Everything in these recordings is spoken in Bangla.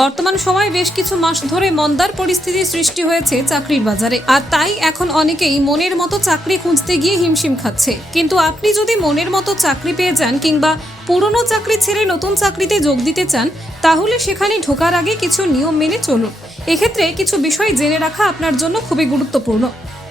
বর্তমান সময়ে বেশ কিছু মাস ধরে মন্দার পরিস্থিতি সৃষ্টি হয়েছে চাকরির বাজারে। আর তাই এখন অনেকেই মনের মতো চাকরি খুঁজতে গিয়ে হিমশিম খাচ্ছে। কিন্তু আপনি যদি মনের মতো চাকরি পেয়ে যান কিংবা পুরনো চাকরি ছেড়ে নতুন চাকরিতে যোগ দিতে চান, তাহলে সেখানে ঢোকার আগে কিছু নিয়ম মেনে চলুন। এক্ষেত্রে কিছু বিষয় জেনে রাখা আপনার জন্য খুবই গুরুত্বপূর্ণ।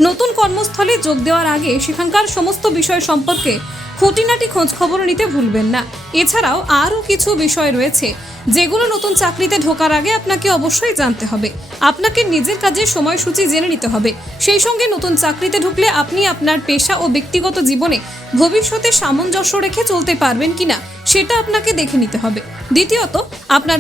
নতুন কর্মস্থলে যোগ দেওয়ার আগে সেখানকার সমস্ত বিষয় সম্পর্কে খুঁটিনাটি খোঁজ খবর নিতে ভুলবেন না। এছাড়াও আরও কিছু বিষয় রয়েছে, যেগুলো নতুন চাকরিতে ঢোকার আগে আপনাকে অবশ্যই জানতে হবে। আপনাকে নিজের কাজের সময়সূচি জেনে নিতে হবে। সেই সঙ্গে নতুন চাকরিতে ঢুকলে আপনি আপনার পেশা ও ব্যক্তিগত জীবনে ভবিষ্যতে সামঞ্জস্য রেখে চলতে পারবেন কিনা, সেটা আপনাকে দেখে নিতে হবে। দ্বিতীয়ত, আপনার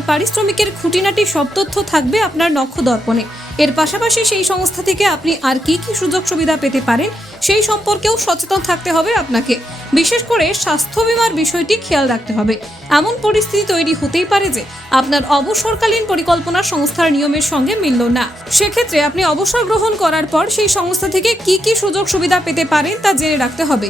পারিশ্রমিকের খুঁটিনাটি সব তথ্য থাকবে আপনার নক্ষ দর্পণে এর পাশাপাশি সেই সংস্থা থেকে আপনি আর কি কি সুযোগ সুবিধা পেতে পারেন, সেই সম্পর্কেও সচেতন থাকতে হবে আপনাকে। বিশেষ করে স্বাস্থ্য বিমার বিষয়টি খেয়াল রাখতে হবে। এমন পরিস্থিতি তৈরি হতেই পারে যে আপনার অবসরকালীন পরিকল্পনা সংস্থার নিয়মের সঙ্গে মিলল না। সেক্ষেত্রে আপনি অবসর গ্রহণ করার পর সেই সংস্থা থেকে কি কি সুযোগ সুবিধা পেতে পারেন তা জেনে রাখতে হবে।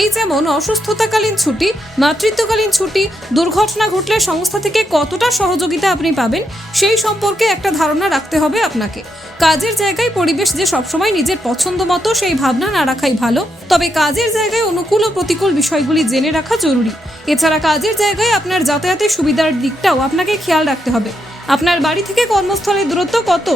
এই যেমন অসুস্থতাকালীন ছুটি, মাতৃত্বকালীন ছুটি, দুর্ঘটনা ঘটলে সংস্থা থেকে কতটা সহযোগিতা আপনি পাবেন, সেই সম্পর্কে একটা ধারণা রাখতে হবে আপনাকে। কাজের জায়গায় পরিবেশ যে সবসময় নিজের পছন্দ মতো সেই ভাবনা না রাখাই ভালো, তবে কাজের জায়গায় অনুকূল ও প্রতিকূল বিষয়গুলি জেনে রাখা জরুরি। এছাড়া কাজের জায়গায় আপনার যাতায়াতের সুবিধার দিকটাও আপনাকে খেয়াল রাখতে হবে। আপনার বাড়ি থেকে কর্মস্থলের দূরত্ব কত,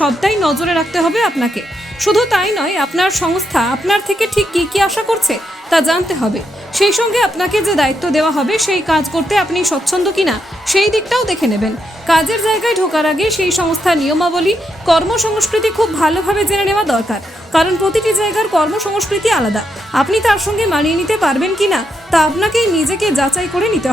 সবটাই নজরে রাখতে হবে আপনাকে। শুধু তাই নয়, আপনার সংস্থা আপনার থেকে ঠিক কী কী আশা করছে তা জানতে হবে। সেই সঙ্গে আপনাকে যে দায়িত্ব দেওয়া হবে, সেই কাজ করতে আপনি স্বচ্ছন্দ কিনা, সেই দিকটাও দেখে নেবেন। কাজের জায়গায় ঢোকার আগে সেই সংস্থার নিয়মাবলী, কর্মসংস্কৃতি খুব ভালোভাবে জেনে নেওয়া দরকার। কারণ প্রতিটি জায়গার কর্মসংস্কৃতি আলাদা। আপনি তার সঙ্গে মানিয়ে নিতে পারবেন কি না তা আপনাকেই নিজেকে যাচাই করে নিতে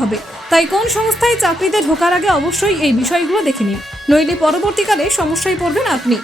হবে। তাই কোন সংস্থায় চাকরিতে ঢোকার আগে অবশ্যই এই বিষয়গুলো দেখে নিন। নইলে পরবর্তীকালে সমস্যায় পড়বেন আপনি।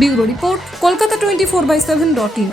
Bureau report, Kolkata twenty four by seven dot in.